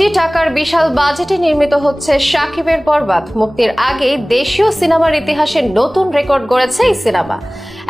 কোটি টাকার বিশাল বাজেটে নির্মিত হচ্ছে সাকিবের বরবাদ। মুক্তির আগেই দেশীয় সিনেমার ইতিহাসে নতুন রেকর্ড গড়েছে এই সিনেমা।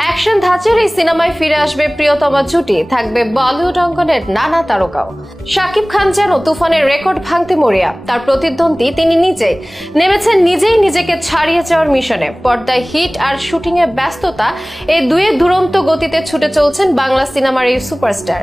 অ্যাকশন ধাঁচের এই সিনেমায় ফিরে আসবে প্রিয়তমা জুটি, থাকবে বলিউড অঙ্গনের নানা তারকাও। শাকিব খান যেন তুফানের রেকর্ড ভাঙতে মরিয়া, তার প্রতিদ্বন্দ্বী তিনি নিজেই নেমেছেন নিজেই নিজেকে ছাড়িয়ে যাওয়ার মিশনে। পর্দায় হিট আর শুটিং এ ব্যস্ততা এই দুয়ে দুরন্ত গতিতে ছুটে চলছেন বাংলা সিনেমার এই সুপারস্টার।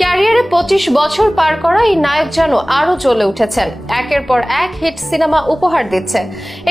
ক্যারিয়ারে পঁচিশ বছর পার করা এই নায়ক যেন আরও জ্বলে উঠেছেন। একের পর এক হিট সিনেমা উপহার দিচ্ছে।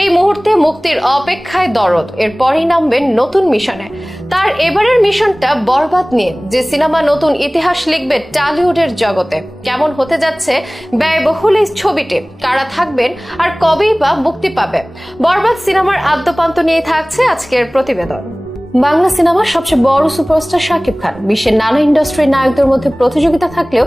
এই মুহূর্তে মুক্তির অপেক্ষায় দরদ। এরপরই নামবেন নতুন মিশনে। তার এবারের মিশনটা বরবাদ নিয়ে, যে সিনেমা নতুন ইতিহাস লিখবে টালিউডের জগতে। কেমন হতে যাচ্ছে ব্যয়বহুল এই ছবিটি? কারা থাকবেন আর কবেই বা মুক্তি পাবে? বরবাদ সিনেমার আদ্যপান্ত নিয়ে থাকছে আজকের প্রতিবেদন। বাংলা সিনেমার সবচেয়ে বড় সুপারস্টার শাকিব খান। বিশ্বের নানা ইন্ডাস্ট্রির নায়কদের মধ্যে প্রতিযোগিতা থাকলেও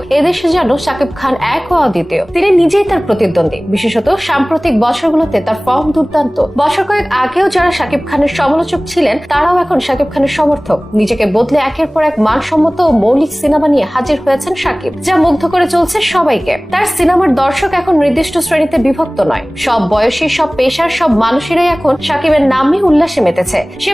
এদেশে যেন শাকিব খান এক ও অদ্বিতীয় তিনি নিজেই তার প্রতিদ্বন্দ্বী। বিশেষত সাম্প্রতিক বছরগুলোতে তার ফর্ম দুর্দান্ত। বছর কয়েক আগেও যারা শাকিব খানের সমালোচক ছিলেন, তারাও এখন শাকিব খানের সমর্থক। নিজেকে বদলে একের পর এক মানসম্মত ও মৌলিক সিনেমা নিয়ে হাজির হয়েছেন শাকিব, যা মুগ্ধ করে চলছে সবাইকে। তার সিনেমার দর্শক এখন নির্দিষ্ট শ্রেণীতে বিভক্ত নয়। সব বয়সী, সব পেশার, সব মানুষেরাই এখন শাকিবের নামে উল্লাসে মেতেছে। সে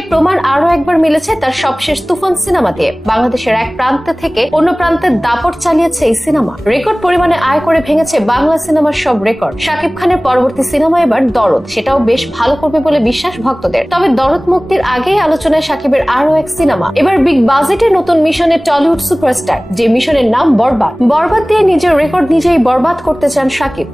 প্রমাণ আরও একবার মিলেছে তার সবশেষ তুফান সিনেমা দিয়ে। বাংলাদেশের এক প্রান্ত থেকে অন্য প্রান্তের দাপট চালিয়েছে এই সিনেমা। রেকর্ড পরিমাণে আয় করে ভেঙেছে বাংলা সিনেমার সব রেকর্ড। শাকিব খানের পরবর্তী সিনেমা এবার দরদ। সেটাও বেশ ভালো করবে বলে বিশ্বাস ভক্তদের। তবে দরদ মুক্তির আগেই আলোচনায় শাকিবের আরও এক সিনেমা। এবার বিগ বাজেটের নতুন মিশনে টলিউড সুপারস্টার, যে মিশনের নাম বরবাদ। বরবাদ দিয়ে নিজের রেকর্ড নিজেই বরবাদ করতে চান শাকিব,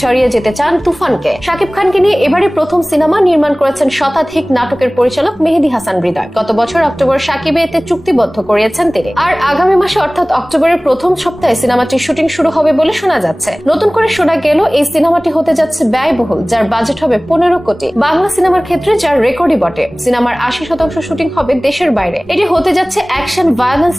ছড়িয়ে যেতে চান তুফানকে। শাকিব খানকে নিয়ে এবারে প্রথম সিনেমা নির্মাণ করেছেন শতাধিক নাটকের পরিচালক মেহেদি হাসান হৃদয়। গত বছর অক্টোবর সাকিবে এতে চুক্তিবদ্ধ করিয়েছেন তিনি। আর আগামী মাসে অর্থাৎ অক্টোবরের প্রথম সপ্তাহে সিনেমাটির শুটিং শুরু হবে বলে শোনা যাচ্ছে। নতুন করে শোনা গেল, এই সিনেমাটি হতে যাচ্ছে ব্যয়বহুল, যার বাজেট হবে পনেরো কোটি। বাংলা সিনেমার ক্ষেত্রে যার রেকর্ডই বটে, সিনেমার আশি শতাংশ শুটিং হবে দেশের বাইরে। এটি হতে যাচ্ছে অ্যাকশন ভায়োলেন্স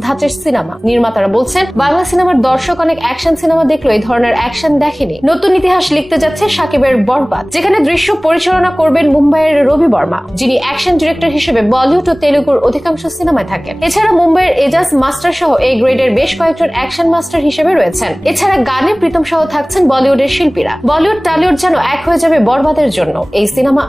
ধাঁচের সিনেমা। নির্মাতারা বলছেন, বাংলা সিনেমার দর্শক অনেক অ্যাকশন সিনেমা দেখল, এই ধরনের অ্যাকশন দেখেনি। নতুন ইতিহাস লিখতে যাচ্ছে সাকিবের বরবাদ, যেখানে দৃশ্য পরিচালনা করবেন মুম্বাইয়ের রবি বর্মা, যিনি অ্যাকশন ডিরেক্টর হিসেবে বলিউড ও তেলুগুর অধিকাংশ সিনেমায় থাকেন। এছাড়া মুম্বাইয়ের এজাজ মাস্টার সহ এই গ্রেডের বেশ কয়েকজন অ্যাকশন মাস্টার হিসেবে রয়েছেন। এছাড়া গানে প্রীতম সহ থাকছেন বলিউডের শিল্পীরা। বলিউড, টালিউড যেন এক হয়ে যাবে বরবাদের জন্য। এই সিনেমা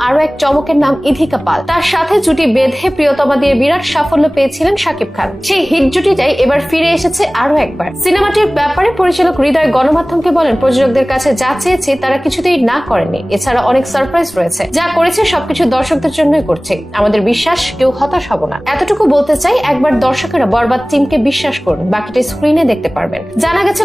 আরও এক চমকের নাম ইধিকা পাল। তার সাথে জুটি বেঁধে প্রিয়তমা দিয়ে বিরাট সাফল্য পেয়েছিলেন শাকিব খান। সেই হিট জুটিটাই এবার ফিরে এসেছে আরও একবার। সিনেমাটির ব্যাপারে পরিচালক হৃদয় গণমাধ্যমকে বলেন, প্রযোজকদের কাছে যা চেয়েছে তারা কিছুতেই না করেনি। এছাড়া অনেক সারপ্রাইজ রয়েছে। যা করেছে সবকিছু দর্শকদের জন্যই করছে। আমাদের বিশ্বাস, কেউ হতাশ হব না। এতটুকু বলতে চাই, একবার দর্শকেরা বরবাদ টিমকে বিশ্বাস করুন, বাকিটা স্ক্রিনে দেখতে পারবেন। জানা গেছে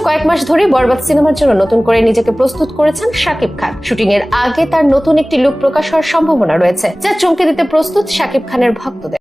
কয়েক মাস ধরে বরবাদ সিনেমার জন্য নতুন করে নিজেকে প্রস্তুত করেছেন শাকিব খান। শুটিং এর আগে তার নতুন একটি লুক প্রকাশ হওয়ার সম্ভাবনা রয়েছে, যা চমকে দিতে প্রস্তুত শাকিব খানের ভক্তদের।